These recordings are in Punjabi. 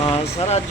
ਹਾਂ, ਸਰ, ਅੱਜ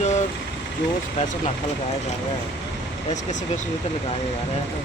ਜੋ ਸਪੈਸ਼ਲ ਨਾਕਾ ਲਗਾਇਆ ਜਾ ਰਿਹਾ ਹੈ, ਇਸ ਕਿਸੇ ਵਿਸ਼ੇ ਤੇ ਲਗਾਇਆ ਜਾ ਰਿਹਾ ਹੈ?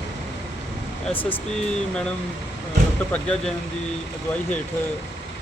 SSP madam doctor Pragya Jain ਦੀ ਅਗਵਾਈ ਹੇਠ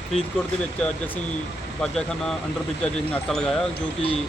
ਫਰੀਦਕੋਟ ਦੇ ਵਿੱਚ ਅੱਜ ਅਸੀਂ ਬਾਜਾਖਾਨਾ ਅੰਡਰ ਬ੍ਰਿਜ ਅੱਜ ਨਾਕਾ ਲਗਾਇਆ, ਜੋ ਕਿ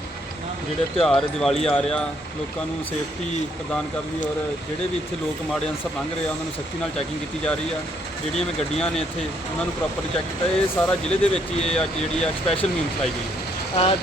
ਜਿਹੜੇ ਤਿਉਹਾਰ, ਦੀਵਾਲੀ ਆ ਰਿਹਾ, ਲੋਕਾਂ ਨੂੰ ਸੇਫਟੀ ਪ੍ਰਦਾਨ ਕਰਨ ਲਈ ਔਰ ਜਿਹੜੇ ਵੀ ਇੱਥੇ ਲੋਕ ਮਾੜੇ ਅਨਸਰ ਲੰਘ ਰਹੇ ਆ, ਉਹਨਾਂ ਨੂੰ ਸਖਤੀ ਨਾਲ ਚੈਕਿੰਗ ਕੀਤੀ ਜਾ ਰਹੀ ਆ। ਜਿਹੜੀਆਂ ਵੀ ਗੱਡੀਆਂ ਨੇ ਇੱਥੇ, ਉਹਨਾਂ ਨੂੰ ਪ੍ਰੋਪਰ ਚੈੱਕ ਕੀਤਾ। ਇਹ ਸਾਰਾ ਜ਼ਿਲ੍ਹੇ ਦੇ ਵਿੱਚ ਹੀ ਇਹ ਅੱਜ ਜਿਹੜੀ ਆ ਸਪੈਸ਼ਲ ਮੁਹਿੰਮ ਚਲਾਈ ਗਈ ਅਹ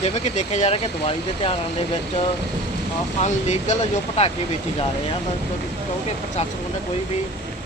ਜਿਵੇਂ ਕਿ ਦੇਖਿਆ ਜਾ ਰਿਹਾ ਕਿ ਦੀਵਾਲੀ ਦੇ ਤਿਉਹਾਰਾਂ ਦੇ ਵਿੱਚ ਅਨਲੀਗਲ ਜੋ ਪਟਾਕੇ ਵੇਚੇ ਜਾ ਰਹੇ ਹਨ ਕਿਉਂਕਿ ਕਿਉਂਕਿ ਪ੍ਰਸ਼ਾਸਨ ਵੱਲੋਂ ਕੋਈ ਵੀ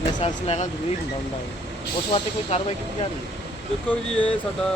ਲਾਇਸੈਂਸ ਲੈਣਾ ਜ਼ਰੂਰੀ ਹੁੰਦਾ ਹੁੰਦਾ ਹੈ। ਉਸ ਵਾਸਤੇ ਕੋਈ ਕਾਰਵਾਈ ਕੀਤੀ ਜਾ ਰਹੀ ਹੈ? ਦੇਖੋ ਜੀ, ਇਹ ਸਾਡਾ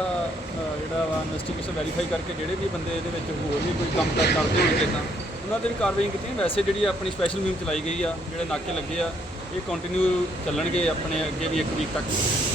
ਜਿਹੜਾ ਵਾ ਇਨਵੈਸਟੀਗੇਸ਼ਨ ਵੈਰੀਫਾਈ ਕਰਕੇ ਜਿਹੜੇ ਵੀ ਬੰਦੇ ਇਹਦੇ ਵਿੱਚ ਹੋਰ ਵੀ ਕੋਈ ਕੰਮ ਕਾਰ ਕਰਦੇ ਹੋਣਗੇ ਤਾਂ ਉਹਨਾਂ ਤੇ ਵੀ ਕਾਰਵਾਈ ਕੀਤੀ ਵੈਸੇ ਜਿਹੜੀ ਆਪਣੀ ਸਪੈਸ਼ਲ ਮੁਹਿੰਮ ਚਲਾਈ ਗਈ ਆ, ਜਿਹੜੇ ਨਾਕੇ ਲੱਗੇ ਆ, ਇਹ ਕੰਟੀਨਿਊ ਚੱਲਣਗੇ ਆਪਣੇ ਅੱਗੇ ਵੀ ਇੱਕ ਵੀਕ ਤੱਕ।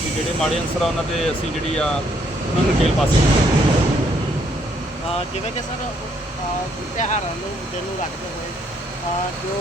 ਵੀ ਜਿਹੜੇ ਮਾੜੇ ਅਨਸਰ ਆ ਉਹਨਾਂ ਤੇ ਅਸੀਂ ਜਿਹੜੀ ਆ, ਉਹਨਾਂ ਨੂੰ ਜੇਲ੍ਹ ਪਾਸ ਜਿਵੇਂ ਕਿ ਸਰ ਤਿਉਹਾਰਾਂ ਨੂੰ ਮੁੱਦੇ ਨੂੰ ਰੱਖਦੇ ਹੋਏ ਅਹ ਜੋ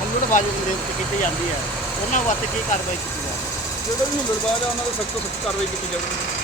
ਹੱਲੜਬਾਜ਼ੀ ਨਿਯੁਕਤ ਕੀਤੀ ਜਾਂਦੀ ਹੈ ਉਹਨਾਂ ਵਾਸਤੇ ਕੀ ਕਾਰਵਾਈ ਕੀਤੀ ਜਾਵੇ? ਜਿਹੜੇ ਵੀ ਹੁਲੜਬਾਜ਼ ਆ ਉਹਨਾਂ ਤੇ ਸਖਤ ਤੋਂ ਸਖਤ ਕਾਰਵਾਈ ਕੀਤੀ ਜਾਊਗੀ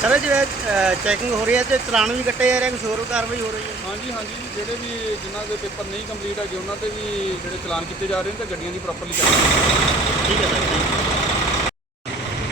ਸਰ ਜਿਹੜਾ ਚੈਕਿੰਗ ਹੋ ਰਹੀ ਹੈ ਤੇ ਚਲਾਨ ਵੀ ਕੱਟੇ ਜਾ ਰਹੇ ਕੁਝ ਹੋਰ ਕਾਰਵਾਈ ਹੋ ਰਹੀ ਹੈ? ਹਾਂਜੀ ਹਾਂਜੀ। ਜਿਹੜੇ ਵੀ ਜਿਨ੍ਹਾਂ ਦੇ ਪੇਪਰ ਨਹੀਂ ਕੰਪਲੀਟ ਹੈਗੇ ਉਹਨਾਂ ਤੇ ਵੀ ਜਿਹੜੇ ਚਲਾਨ ਕੀਤੇ ਜਾ ਰਹੇ ਨੇ ਤੇ ਗੱਡੀਆਂ ਦੀ ਪ੍ਰੋਪਰਲੀ ਚੈਕਿੰਗ ਠੀਕ ਹੈ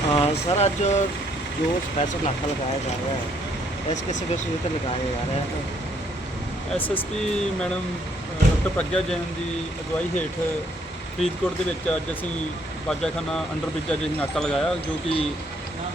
ਸਰ ਸਰ ਅੱਜ ਜੋ ਸਪੈਸ਼ਲ ਨਾਕਾ ਲਗਾਇਆ ਜਾ ਰਿਹਾ ਹੈ ਇਸ ਕਿਸੇ ਦੇ ਤੇ ਲਗਾਇਆ ਜਾ ਰਿਹਾ ਹੈ SSP madam doctor Pragya Jain ਦੀ ਅਗਵਾਈ ਹੇਠ ਫਰੀਦਕੋਟ ਦੇ ਵਿੱਚ ਅੱਜ ਅਸੀਂ ਬਾਜਾਖਾਨਾ ਅੰਡਰ ਬ੍ਰਿਜ ਅੱਜ ਅਸੀਂ ਨਾਕਾ ਲਗਾਇਆ, ਜੋ ਕਿ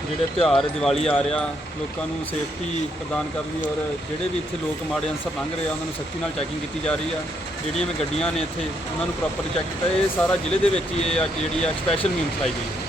ਜਿਹੜੇ ਤਿਉਹਾਰ ਦੀਵਾਲੀ ਆ ਰਿਹਾ, ਲੋਕਾਂ ਨੂੰ ਸੇਫਟੀ ਪ੍ਰਦਾਨ ਕਰਨ ਲਈ ਔਰ ਜਿਹੜੇ ਵੀ ਇੱਥੇ ਲੋਕ ਮਾੜੇ ਅਨਸਰ ਲੰਘ ਰਹੇ ਆ, ਉਹਨਾਂ ਨੂੰ ਸਖਤੀ ਨਾਲ ਚੈਕਿੰਗ ਕੀਤੀ ਜਾ ਰਹੀ ਆ। ਜਿਹੜੀਆਂ ਵੀ ਗੱਡੀਆਂ ਨੇ ਇੱਥੇ, ਉਹਨਾਂ ਨੂੰ ਪ੍ਰੋਪਰ ਚੈੱਕ ਕੀਤਾ। ਇਹ ਸਾਰਾ ਜ਼ਿਲ੍ਹੇ ਦੇ ਵਿੱਚ ਹੀ ਇਹ ਅੱਜ ਜਿਹੜੀ ਆ ਸਪੈਸ਼ਲ ਮੁਹਿੰਮ ਚਲਾਈ ਗਈ। ਅਹ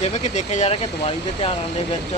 ਜਿਵੇਂ ਕਿ ਦੇਖਿਆ ਜਾ ਰਿਹਾ ਕਿ ਦੀਵਾਲੀ ਦੇ ਤਿਉਹਾਰਾਂ ਦੇ ਵਿੱਚ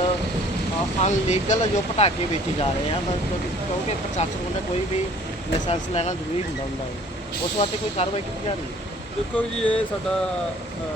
ਅਨਲੀਗਲ ਜੋ ਪਟਾਕੇ ਵੇਚੇ ਜਾ ਰਹੇ ਹਨ, ਕਿਉਂਕਿ ਕਿਉਂਕਿ ਪ੍ਰਸ਼ਾਸਨ ਵੱਲੋਂ ਕੋਈ ਵੀ ਲਾਇਸੈਂਸ ਲੈਣਾ ਜ਼ਰੂਰੀ ਹੁੰਦਾ ਹੁੰਦਾ ਹੈ। ਉਸ ਵਾਸਤੇ ਕੋਈ ਕਾਰਵਾਈ ਕੀਤੀ ਜਾ ਰਹੀ ਹੈ? ਦੇਖੋ ਜੀ, ਇਹ ਸਾਡਾ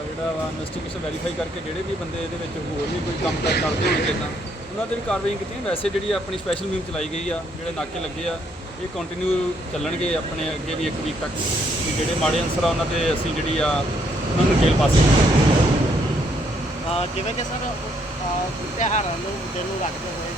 ਜਿਹੜਾ ਵਾ ਇਨਵੈਸਟੀਗੇਸ਼ਨ ਵੈਰੀਫਾਈ ਕਰਕੇ ਜਿਹੜੇ ਵੀ ਬੰਦੇ ਇਹਦੇ ਵਿੱਚ ਹੋਰ ਵੀ ਕੋਈ ਕੰਮ ਕਾਰ ਕਰਦੇ ਹੋਣਗੇ ਤਾਂ ਉਹਨਾਂ ਤੇ ਵੀ ਕਾਰਵਾਈ ਕੀਤੀ ਵੈਸੇ ਜਿਹੜੀ ਆਪਣੀ ਸਪੈਸ਼ਲ ਮੁਹਿੰਮ ਚਲਾਈ ਗਈ ਆ, ਜਿਹੜੇ ਨਾਕੇ ਲੱਗੇ ਆ, ਇਹ ਕੰਟੀਨਿਊ ਚੱਲਣਗੇ ਆਪਣੇ ਅੱਗੇ ਵੀ ਇੱਕ ਵੀਕ ਤੱਕ। ਵੀ ਜਿਹੜੇ ਮਾੜੇ ਅਨਸਰ ਆ ਉਹਨਾਂ ਤੇ ਅਸੀਂ ਜਿਹੜੀ ਆ, ਉਹਨਾਂ ਨੂੰ ਜੇਲ੍ਹ ਪਾਸ ਜਿਵੇਂ ਕਿ ਸਰ ਅਹ ਤਿਉਹਾਰਾਂ ਨੂੰ ਮੁੱਦੇ ਨੂੰ ਰੱਖਦੇ ਹੋਏ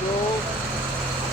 ਜੋ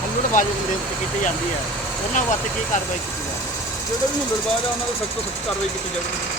ਹੱਲੜਬਾਜ਼ੀ ਨਿਯੁਕਤ ਕੀਤੀ ਜਾਂਦੀ ਹੈ ਉਹਨਾਂ ਵਾਸਤੇ ਕੀ ਕਾਰਵਾਈ ਕੀਤੀ ਜਾਵੇ ਜਿਹੜੇ ਵੀ ਹੁਲੜਬਾਜ਼ ਆ ਉਹਨਾਂ ਤੇ ਸਖਤ ਤੋਂ ਸਖਤ ਕਾਰਵਾਈ ਕੀਤੀ ਜਾਊਗੀ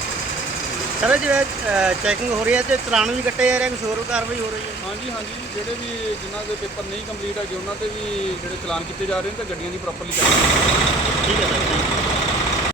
ਸਰ ਜਿਹੜਾ ਚੈਕਿੰਗ ਹੋ ਰਹੀ ਹੈ ਤੇ ਚਲਾਨ ਵੀ ਕੱਟੇ ਜਾ ਰਹੇ ਕੁਝ ਹੋਰ ਕਾਰਵਾਈ ਹੋ ਰਹੀ ਹੈ? ਹਾਂਜੀ ਹਾਂਜੀ। ਜਿਹੜੇ ਵੀ ਜਿਨ੍ਹਾਂ ਦੇ ਪੇਪਰ ਨਹੀਂ ਕੰਪਲੀਟ ਹੈਗੇ ਉਹਨਾਂ ਤੇ ਵੀ ਜਿਹੜੇ ਚਲਾਨ ਕੀਤੇ ਜਾ ਰਹੇ ਨੇ ਤੇ ਗੱਡੀਆਂ ਦੀ ਪ੍ਰੋਪਰਲੀ ਚੈਕਿੰਗ ਠੀਕ ਹੈ ਸਰ